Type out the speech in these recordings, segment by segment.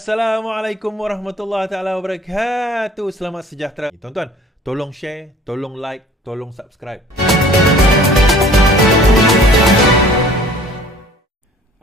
Assalamualaikum warahmatullahi taala wabarakatuh. Selamat sejahtera. Tuan-tuan, tolong share, tolong like, tolong subscribe.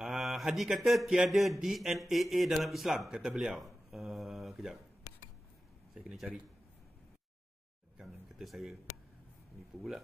Uh, Hadi kata tiada DNAA dalam Islam, kata beliau. Uh, kejap. Saya kena cari. Kan kata saya nipu pula.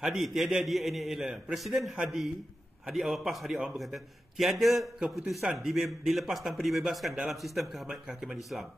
Hadi tiada DNA. Presiden Hadi Hadi awal pas Hadi awal berkata tiada keputusan dilepas tanpa dibebaskan dalam sistem kehakiman Islam.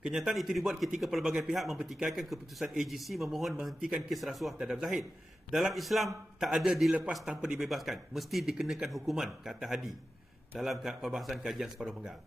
Kenyataan itu dibuat ketika pelbagai pihak mempertikaikan keputusan AGC memohon menghentikan kes rasuah terhadap Zahid. Dalam Islam tak ada dilepas tanpa dibebaskan, mesti dikenakan hukuman kata Hadi dalam perbahasan kajian separuh penggal.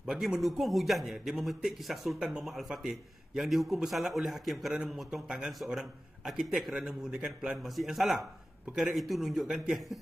Bagi mendukung hujahnya, dia memetik kisah Sultan Muhammad Al-Fatih yang dihukum bersalah oleh hakim kerana memotong tangan seorang arkitek kerana menggunakan pelan masjid yang salah. Perkara itu menunjukkan tiada,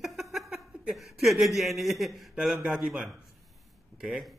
tiada DNA dalam kehakiman. Okey.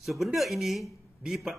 So benda ini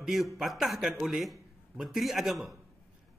dipatahkan oleh Menteri Agama.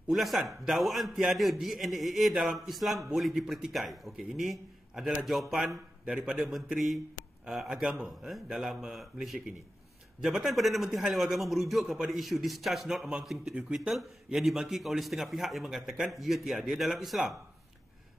Ulasan dakwaan tiada DNA dalam Islam boleh dipertikai. Okey, ini adalah jawapan daripada Menteri uh, Agama eh, dalam uh, Malaysia kini. Jabatan Perdana Menteri Hal Agama merujuk kepada isu discharge not amounting to acquittal yang dibangkitkan oleh setengah pihak yang mengatakan ia tiada dalam Islam.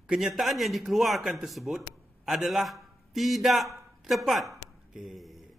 Kenyataan yang dikeluarkan tersebut adalah tidak tepat. Okay.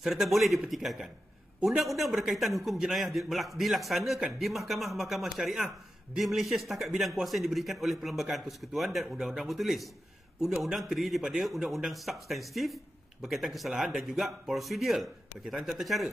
Serta boleh dipertikaikan. Undang-undang berkaitan hukum jenayah dilaksanakan di mahkamah-mahkamah syariah di Malaysia setakat bidang kuasa yang diberikan oleh Perlembagaan Persekutuan dan undang-undang bertulis. Undang-undang terdiri daripada undang-undang substantif berkaitan kesalahan dan juga prosedur berkaitan tata cara.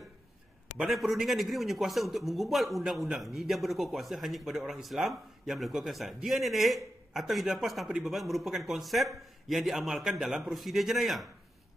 Badan Perundingan Negeri menyekuasa untuk mengumpul undang-undang ini dan berkuasa hanya kepada orang Islam yang melakukan kesalahan. DNA atau yang dilepas tanpa dibeban merupakan konsep yang diamalkan dalam prosedur jenayah.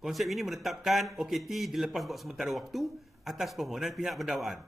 Konsep ini menetapkan OKT dilepas buat sementara waktu atas permohonan pihak pendakwaan.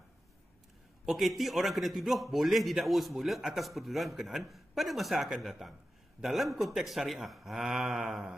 OKT orang kena tuduh boleh didakwa semula atas pertuduhan berkenaan pada masa akan datang. Dalam konteks syariah, ha,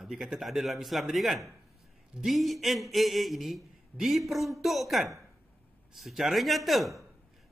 dia kata tak ada dalam Islam tadi kan? DNAA ini diperuntukkan secara nyata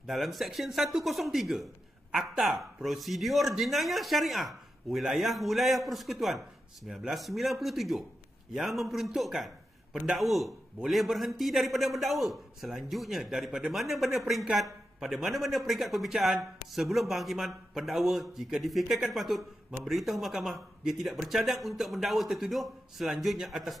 dalam Seksyen 103 Akta Prosedur Jenayah Syariah Wilayah-Wilayah Persekutuan 1997 yang memperuntukkan pendakwa boleh berhenti daripada mendakwa selanjutnya daripada mana-mana peringkat pada mana-mana peringkat pembicaraan sebelum penghakiman pendakwa jika difikirkan patut memberitahu mahkamah dia tidak bercadang untuk mendakwa tertuduh selanjutnya atas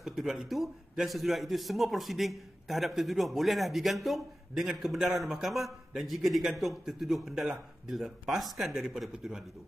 pertuduhan itu dan sesudah itu semua prosiding terhadap tertuduh bolehlah digantung dengan kebenaran mahkamah dan jika digantung tertuduh hendaklah dilepaskan daripada pertuduhan itu.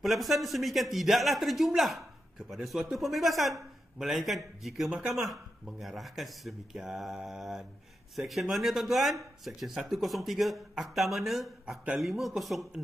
Pelepasan semikian tidaklah terjumlah kepada suatu pembebasan melainkan jika mahkamah mengarahkan sedemikian. Seksyen mana tuan-tuan? Seksyen 103, akta mana? Akta 506.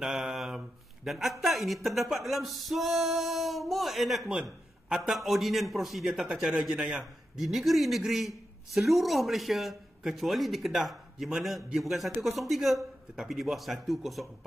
Dan akta ini terdapat dalam semua enactment atau ordinance prosedur tata cara jenayah di negeri-negeri seluruh Malaysia kecuali di Kedah di mana dia bukan 103 tetapi di bawah 104.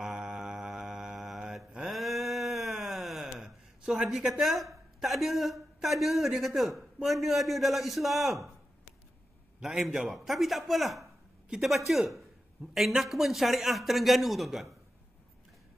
Ha. So Hadi kata tak ada, tak ada dia kata. Mana ada dalam Islam? Naim jawab. Tapi tak apalah. Kita baca. Enakmen syariah Terengganu tuan-tuan.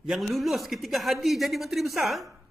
Yang lulus ketika Hadi jadi Menteri Besar.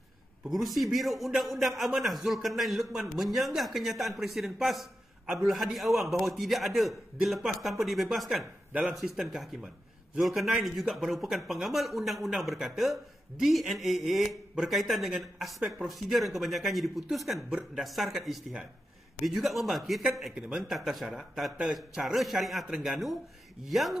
Pengurusi Biro Undang-Undang Amanah Zulkarnain Luqman menyanggah kenyataan Presiden PAS Abdul Hadi Awang bahawa tidak ada dilepas tanpa dibebaskan dalam sistem kehakiman. Zulkarnain juga merupakan pengamal undang-undang berkata DNAA berkaitan dengan aspek prosedur yang kebanyakannya diputuskan berdasarkan istihad. Dia juga membangkitkan ekonomi tata cara, tata cara syariah Terengganu yang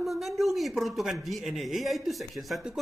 mengandungi peruntukan DNA iaitu Seksyen 103.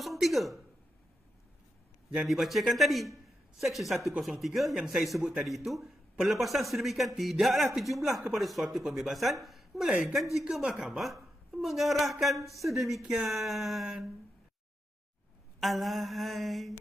Yang dibacakan tadi, Seksyen 103 yang saya sebut tadi itu, pelepasan sedemikian tidaklah terjumlah kepada suatu pembebasan, melainkan jika mahkamah mengarahkan sedemikian. Alahai,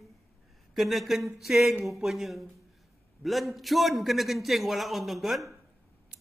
kena kencing rupanya. Belancun kena kencing walaupun tuan-tuan.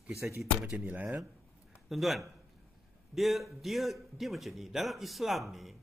Kisah cerita macam ni lah ya. Tuan-tuan. Dia dia dia macam ni. Dalam Islam ni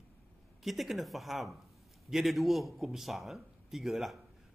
kita kena faham dia ada dua hukum besar, tiga lah.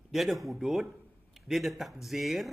Dia ada hudud, dia ada takzir,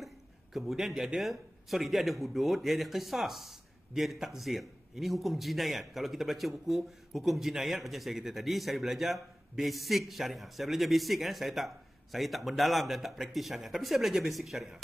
Kemudian dia ada, sorry, dia ada hudud, dia ada qisas, dia ada takzir. Ini hukum jinayat. Kalau kita baca buku hukum jinayat macam saya kata tadi, saya belajar basic syariah. Saya belajar basic eh, saya tak saya tak mendalam dan tak praktis syariah. Tapi saya belajar basic syariah.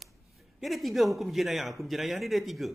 Dia ada tiga hukum jinayah. Hukum jinayah ni dia ada tiga.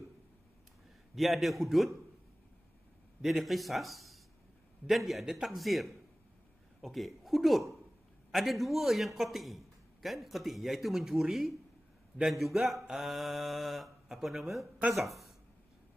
Dia ada hudud, dia ada qisas dan dia ada takzir. Okey, hudud ada dua yang qati, kan? Qati iaitu mencuri dan juga uh, apa nama? qazaf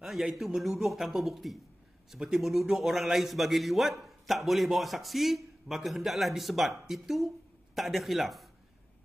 ha, iaitu menuduh tanpa bukti. Seperti menuduh orang lain sebagai liwat, tak boleh bawa saksi, maka hendaklah disebat. Itu tak ada khilaf.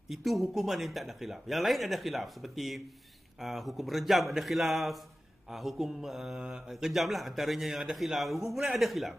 Itu hukuman yang tak ada khilaf. Yang lain ada khilaf seperti uh, hukum rejam ada khilaf, uh, hukum uh, rejam lah antaranya yang ada khilaf. Hukum lain ada khilaf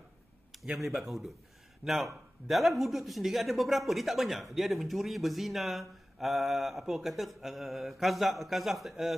yang melibatkan hudud. Now, dalam hudud itu sendiri ada beberapa, dia tak banyak. Dia ada mencuri, berzina, uh, apa kata uh, kazaf kazaf uh,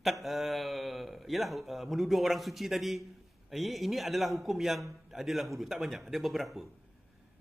tak uh, yalah uh, menuduh orang suci tadi ini ini adalah hukum yang ada dalam hudud tak banyak ada beberapa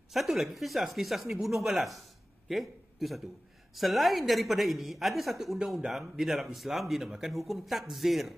satu lagi kisah kisah ni bunuh balas okey itu satu selain daripada ini ada satu undang-undang di dalam Islam dinamakan hukum takzir.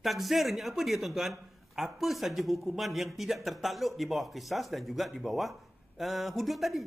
Takzir ini apa dia tuan-tuan? Apa saja hukuman yang tidak tertakluk di bawah kisah dan juga di bawah uh, hudud tadi.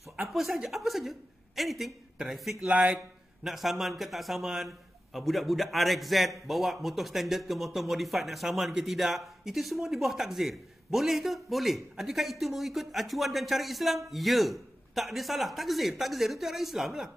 So apa saja apa saja. Anything. Traffic light nak saman ke tak saman uh, budak-budak RXZ bawa motor standard ke motor modified nak saman ke tidak. Itu semua di bawah takzir. Boleh ke? Boleh. Adakah itu mengikut acuan dan cara Islam? Ya tak ada salah. Takzir. Takzir itu cara Islam lah.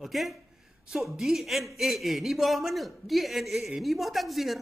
Okey? So DNAA ni bawah mana? DNAA ni bawah takzir.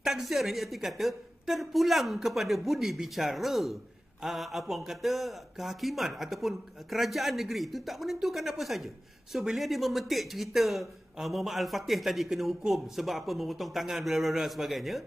Takzir ni arti kata terpulang kepada budi bicara. Uh, apa orang kata kehakiman ataupun kerajaan negeri itu tak menentukan apa saja. So bila dia memetik cerita uh, Muhammad Al-Fatih tadi kena hukum sebab apa memotong tangan bla bla bla sebagainya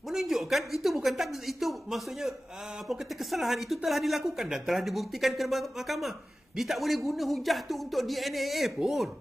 menunjukkan itu bukan tak itu maksudnya uh, apa kata kesalahan itu telah dilakukan dan telah dibuktikan ke mahkamah. Dia tak boleh guna hujah tu untuk DNA pun.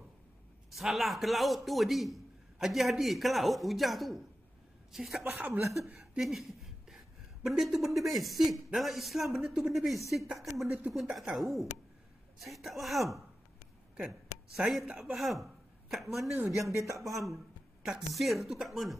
Salah ke laut tu Hadi. Haji Hadi ke laut hujah tu. Saya tak faham lah. Dia ni Benda tu benda basic. Dalam Islam benda tu benda basic. Takkan benda tu pun tak tahu. Saya tak faham. Kan? Saya tak faham. Kat mana yang dia tak faham takzir tu kat mana?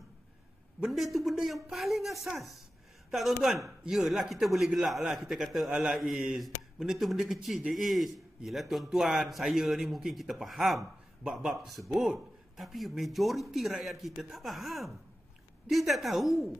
Benda tu benda yang paling asas. Tak tuan-tuan? Yalah kita boleh gelak lah. Kita kata ala is. Benda tu benda kecil je is. Yalah tuan-tuan. Saya ni mungkin kita faham. Bab-bab tersebut. Tapi majoriti rakyat kita tak faham. Dia tak tahu.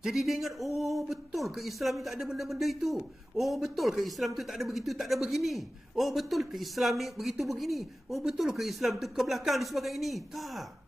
Jadi dia ingat, oh betul ke Islam ni tak ada benda-benda itu? Oh betul ke Islam tu tak ada begitu, tak ada begini? Oh betul ke Islam ni begitu begini? Oh betul ke Islam tu ke belakang ni sebagai ini? Tak.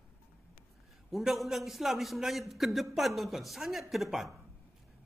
Undang-undang Islam ni sebenarnya ke depan tuan-tuan, sangat ke depan.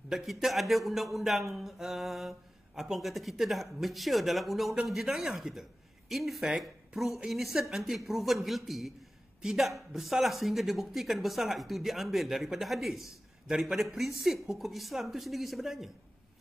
Dan kita ada undang-undang, uh, apa orang kata, kita dah mature dalam undang-undang jenayah kita. In fact, innocent until proven guilty, tidak bersalah sehingga dibuktikan bersalah itu diambil daripada hadis daripada prinsip hukum Islam itu sendiri sebenarnya.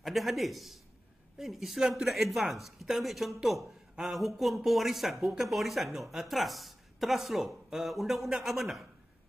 Ada hadis. Islam tu dah advance. Kita ambil contoh uh, hukum pewarisan, bukan pewarisan, no, uh, trust, trust law, uh, undang-undang amanah.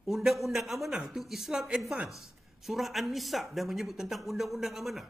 Undang-undang amanah itu Islam advance. Surah An-Nisa dah menyebut tentang undang-undang amanah.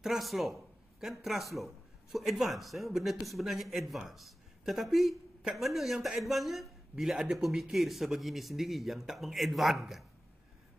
Trust law, kan trust law. So advance, eh? benda tu sebenarnya advance. Tetapi kat mana yang tak advance-nya? Bila ada pemikir sebegini sendiri yang tak mengadvankan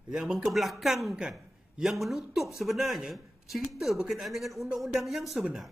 yang mengkebelakangkan, yang menutup sebenarnya cerita berkenaan dengan undang-undang yang sebenar.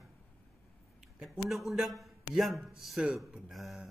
Kan undang-undang yang sebenar.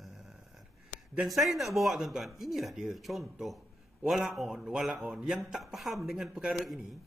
Dan saya nak bawa tuan-tuan, inilah dia contoh wala on wala on yang tak faham dengan perkara ini.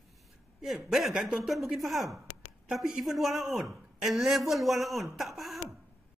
Ya, bayangkan tuan-tuan mungkin faham. Tapi even wala on, a level wala on tak faham